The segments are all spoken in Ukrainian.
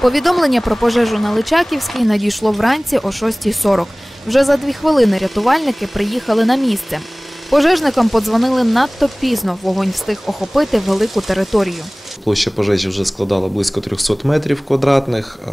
Повідомлення про пожежу на Личаківській надійшло вранці о 6.40. Вже за дві хвилини рятувальники приїхали на місце. Пожежникам подзвонили надто пізно. Вогонь встиг охопити велику територію. Площа пожежі вже складала близько 300 метрів квадратних. Е,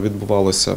Відбувалося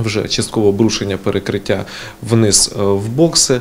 вже часткове обрушення перекриття вниз е, в бокси.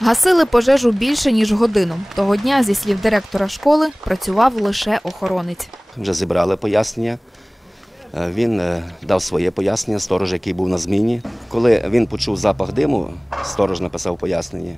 Гасили пожежу більше ніж годину. Того дня, зі слів директора школи, працював лише охоронець. вже зібрали пояснення. Е, Він е, дав своє пояснення, сторож, який був на зміні. Коли він почув запах диму, сторож написав пояснення.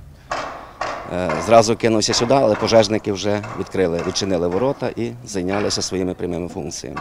Е, Зразу кинувся сюди, але пожежники вже відкрили, відчинили ворота і зайнялися своїми прямими функціями.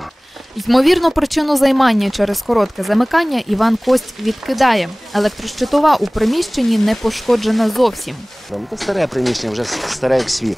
Ймовірно, причину займання через коротке замикання Іван Кость відкидає. Електрощитова у приміщенні не пошкоджена зовсім. Ну, Це старе приміщення, вже старе як світ.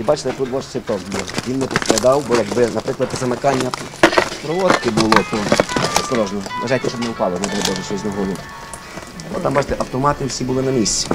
І бачите, тут ось щиток був. Він не пострадав, бо якби, наприклад, замикання проводки було, то осторожно, вважайте, щоб не впало, не було щось на голову. От там, бачите, автомати всі були на місці.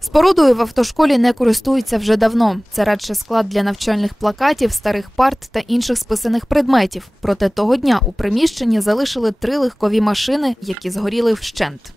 Спорудою в автошколі не користуються вже давно. Це радше склад для навчальних плакатів, старих парт та інших списаних предметів. Проте того дня у приміщенні залишили три легкові машини, які згоріли вщент.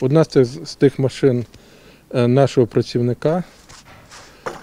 Одна з тих, з тих машин е, нашого працівника,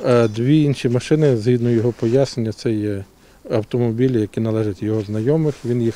е, дві інші машини, згідно його пояснення, це є автомобілі, які належать його знайомих. Він їх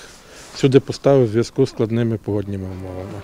сюди поставив у зв'язку з складними погодніми умовами.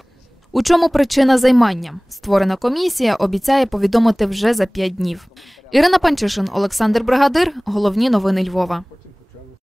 У чому причина займання? Створена комісія обіцяє повідомити вже за п'ять днів. Ірина Панчишин, Олександр Бригадир. Головні новини Львова.